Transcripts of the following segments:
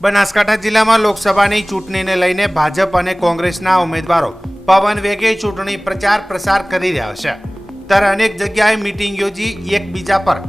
બનાસકાંઠા જિલ્લામાં લોકસભાની ચૂંટણીને લઈને ભાજપ અને કોંગ્રેસના ઉમેદવારો પવન વેગે ચૂંટણી પ્રચાર પ્રસાર કરી રહ્યા છે. ત્યારે અનેક જગ્યાએ મીટિંગ યોજી એકબીજા પર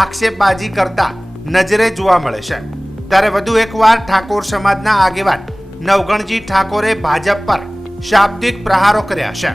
આક્ષેપબાજી કરતા નજરે જોવા મળે છે. ત્યારે વધુ એકવાર ઠાકોર સમાજના આગેવાન નવગણજી ઠાકોરે ભાજપ પર શાબ્દિક પ્રહારો કર્યા છે.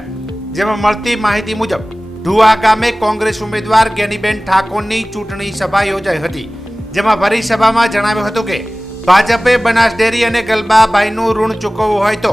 જેમાં મળતી માહિતી મુજબ ધુઆ ગામે કોંગ્રેસ ઉમેદવાર ગેનીબેન ઠાકોરની ચૂંટણી સભા યોજાઈ હતી. જેમાં ભરી સભામાં જણાવ્યું હતું કે ભાજપે બનાસ ડેરી અને ગલબાભાઈનું ઋણ ચૂકવવું હોય તો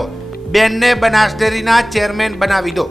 બેનને બનાસ ડેરીના ચેરમેન બનાવી દો.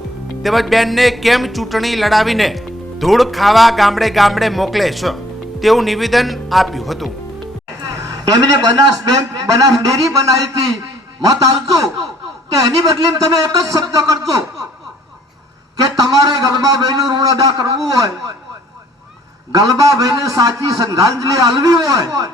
તેમજ બેનને કેમ ચૂંટણી લડાવીને ધૂળ ખાવા ગામડે ગામડે મોકલે છે? તેવું નિવેદન આપ્યું હતું. એમને બનાસ બેંક બનાસ ડેરી બનાવી હતી. મત આવજો કે એની બદલે તમે એક જ શબ્દ કરજો. કે તમારે ગલબાભાઈનું ઋણ અદા કરવું હોય. ગલબાભાઈને સાચી શ્રદ્ધાંજલિ આલવી હોય.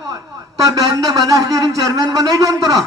તો બેનને બનાસ ડેરી ચેરમેન બનાવી દો ને બેન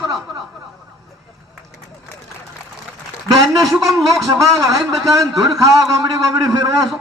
બેનને શું કામ લોકસભા લડાઈ બચાવે ધૂળ ખાવા, ગોમડી ગોમડી ફેરવો છો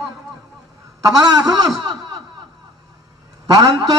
તમારા હાથમાં. પરંતુ